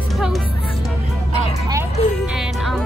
Snapchattiest posts. Okay. And, um,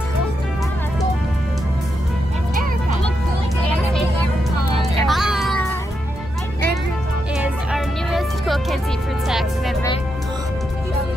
is our newest Cool Kids Eat Fruit Snacks member.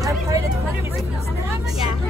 I'm part of the Yeah.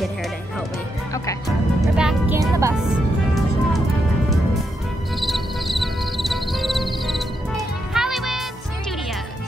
Not having a good hair day. Help me. Okay. We're back in the bus. Hollywood Studios.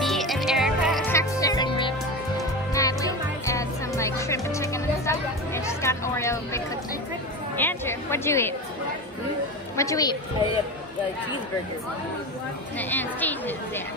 Me and Erica are sitting with Natalie uh, and some like shrimp and chicken and stuff. And she's got Oreo big cookie. Andrew, what'd you eat? What'd you eat? I ate a, a cheeseburger. And Steve is there.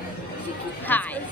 Hi.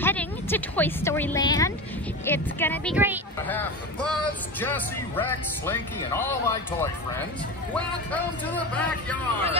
Heading to Toy Story Land. It's gonna be great. behalf of Buzz, Jesse, Rex, Slinky, and all my toy friends, welcome to the backyard.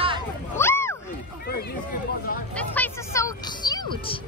Woo! This place is so cute.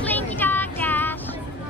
Slinky Dog Dash.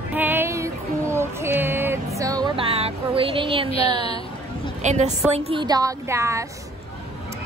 Hey, cool kids. So we're back. We're waiting in the in the Slinky Dog Dash.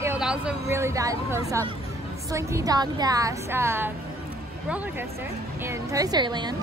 Ew, that was a really bad close up. Slinky Dog Dash uh, roller coaster in Toy Story Land.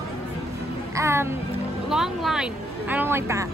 Um, long line. I don't like that.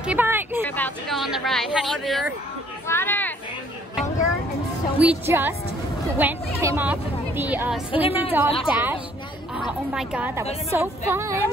Okay, bye. We're about to go on the ride. How do you feel? Water. Longer and so We just went, came off the uh, Slinky Dog Dash. Uh, oh my god, that was so fun.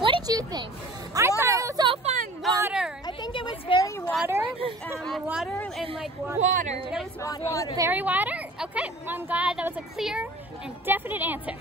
What did you think? I thought it was so fun. Water. I think it was very water, um, water and like water. Water. It was water. Fairy water? Okay, I'm glad that was a clear and definite answer.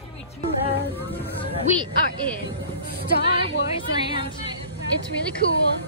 We are in Star Wars Land. It's really cool.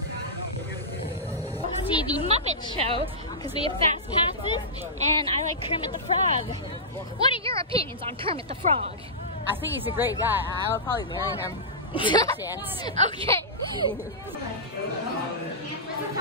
See the Muppet Show because we have fast passes, and I like Kermit the Frog. What are your opinions on Kermit the Frog? I think he's a great guy. I would probably marry him. Give him a chance. okay.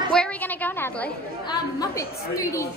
Where are we gonna go, Natalie? Um, Muppets 3D.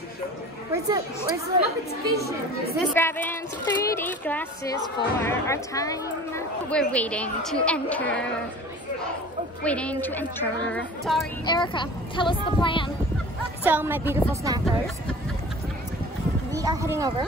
Where's it? Where's the Muppets Vision. Is this grabbing 3D glasses for our time? We're waiting to enter. Waiting to enter. Sorry. Erica, tell us the plan. So, my beautiful snackers, we are heading over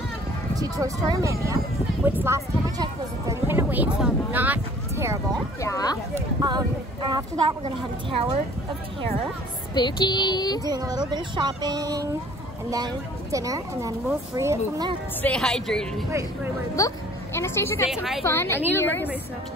to Toy Story Mania, which last time I checked was a 30 minute wait, so not terrible. Yeah. Um, and after that, we're gonna head to Tower of Terror, Spooky. doing a little bit of shopping, and then dinner, and then we'll free it from there. Stay hydrated. Wait, wait, wait. Look, Anastasia got some hydrated. fun I need to look at myself.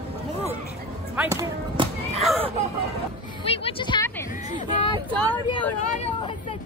It's my turn. Wait, what just happened? I told you, Royal was the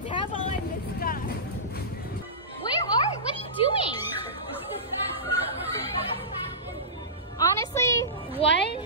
what?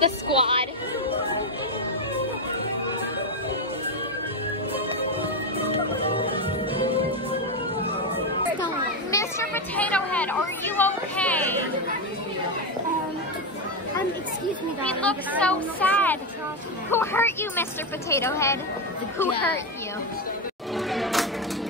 The squad. Mr. Potato Head, are you okay? Um, um, excuse me, He darling. looks so sad. Who hurt you, Mr. Potato Head? Who hurt you?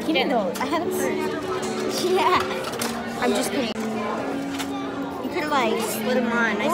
Give me those. I had them first. Yeah. I'm just kidding. You could like split them on. I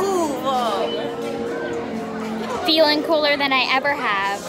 Feeling cooler than I ever have.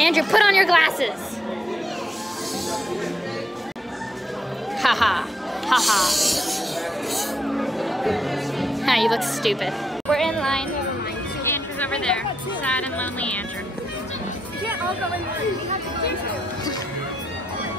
Andrew, put on your glasses. Haha. Haha. Ha, you look stupid. We're in line. Andrew's over there. Sad and lonely Andrew. We can't all go in one. We have to go in two.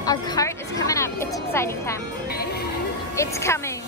Our cart is coming up. It's exciting time. It's coming.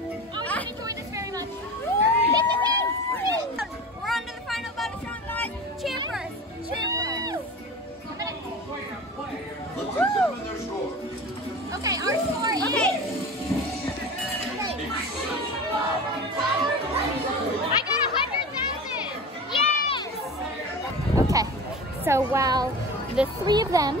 While the three of them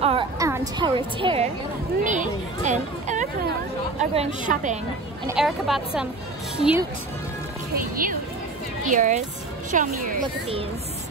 are on Tower of Terror, me and Erica are going shopping. And Erica bought some cute, cute ears. Show me yours. Look at these.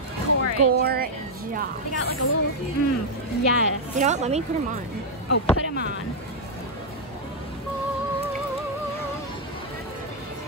Gorgeous. They got like a little, mm, yes. You know what? Let me put them on. Oh, put them on.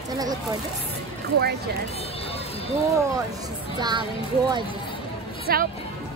Doesn't it look gorgeous? Gorgeous. Gorgeous, darling, gorgeous. So,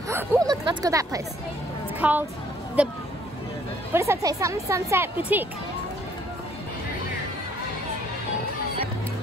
ooh, look, let's go that place. It's called the, what does that say? Something Sunset Boutique.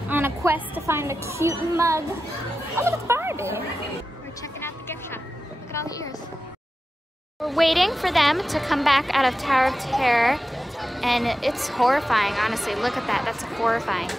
On a quest to find a cute mug. Oh, look, it's Barbie. We're checking out the gift shop. Look at all the ears. We're waiting for them to come back out of Tower of Terror, and it's horrifying, honestly. Look at that, that's horrifying.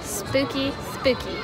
Spooky, spooky.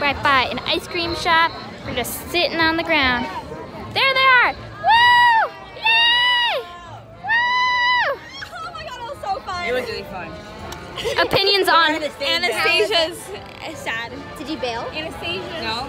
Right by an ice cream shop. We're just sitting on the ground. There they are! Woo! Yay! Woo! Oh my god, it was so fun. It was really fun. Opinions on Anastasia's sad. Did you bail? Anastasia. No,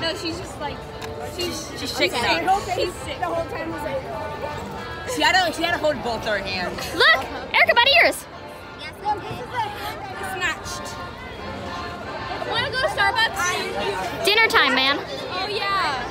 No, she's just like she's she's shaking up. she's sick. She had to, she had to hold both her hands. Look, Erica bought ears. Snatched. Want to go to Starbucks? Dinner time, man. Oh yeah.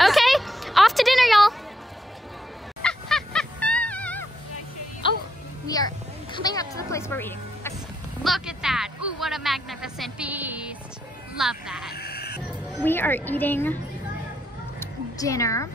It's super tight. Okay, off to dinner, y'all. oh, we are coming up to the place we're eating. Look at that. Ooh, what a magnificent feast. Love that. We are eating dinner.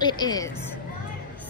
It is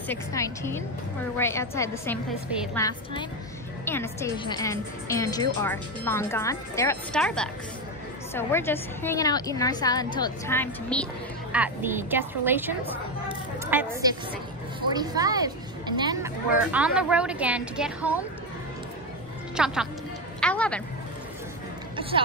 6.19. We're right outside the same place we ate last time. Anastasia and Andrew are long gone. They're at Starbucks. So we're just hanging out eating our salad until it's time to meet at the guest relations at 6.45. And then we're on the road again to get home. Chomp chomp. At 11. So,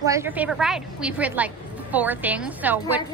what is your favorite ride? We've rid like four things, so what?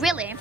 Really?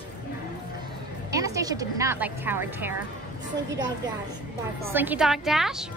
Anastasia did not like Tower Terror. Slinky Dog Dash by far. Slinky Dog Dash?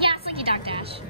Yeah, Slinky Dog Dash.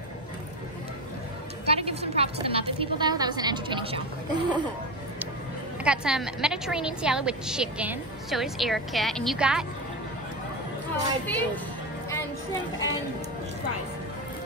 Gotta give some props to the Muppet people though. That was an entertaining show. I got some Mediterranean salad with chicken. So does Erica. And you got? fish and shrimp and fries.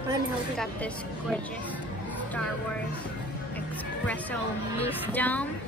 Unhealthy. Got this gorgeous Star Wars espresso mousse dome.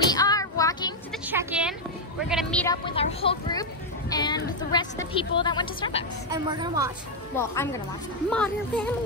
We are walking to the check-in. We're gonna meet up with our whole group and the rest of the people that went to Starbucks. And we're gonna watch. Well, I'm gonna watch Modern Family.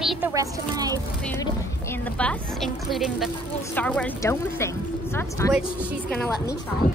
I'm gonna eat the rest of my food in the bus, including the cool Star Wars dome thing. So that's fun. Which she's gonna let me try.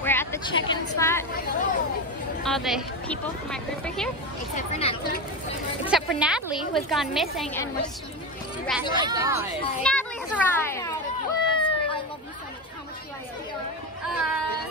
We're at the check-in spot. All the people from our group are here, Except for Nancy. except for Natalie, who has gone missing and was stressed. Oh Natalie has arrived. Woo! I love you so much. How much do I owe you? Uh,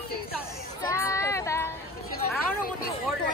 Starbucks. I don't know what to order.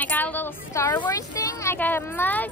And I got a little Star Wars thing. I got a mug.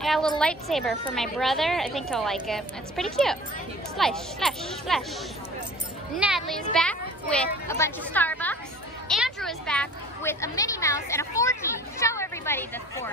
I got a little lightsaber for my brother. I think he'll like it. It's pretty cute. Slash, slash, slash. Natalie is back with a bunch of Starbucks. Andrew is back with a Minnie Mouse and a Forky. Show everybody the fork.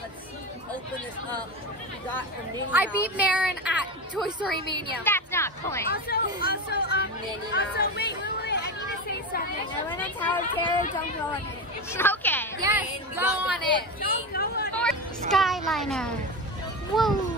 Let's open this up. We got a Minnie I beat Marin at Toy Story Mania. That's not point. Also, also, um, Minnie also, Mouse. wait, wait, wait, I need to say something. I went to Tower of Terror, don't go on it. Skyliner. Whoa.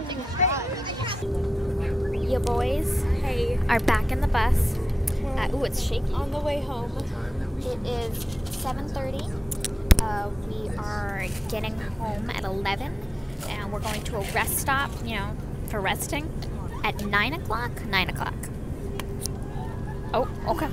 You boys Hey, are back in the bus. Uh, ooh, it's shaky. on the way home. It is 7.30. Uh, we are getting home at 11. And we're going to a rest stop, you know, for resting at 9 o'clock. 9 o'clock. Oh, okay.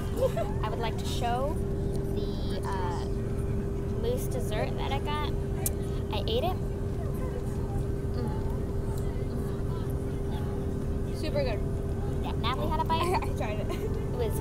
I would like to show the uh, mousse dessert that I got. I ate it. Super good. Yeah, Natalie had a bite. I tried it. It was.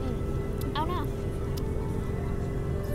Mm, oh no.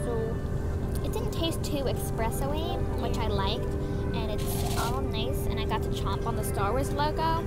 So it didn't taste too espresso-y, which I liked, and it's all nice. And I got to chomp on the Star Wars logo,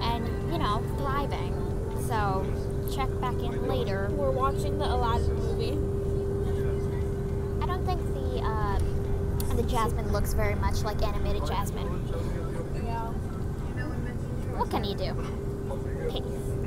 and you know, thriving. So check back in later. We're watching the Aladdin movie. Jasmine looks very much like animated Jasmine. Yeah. What can you do? Peace.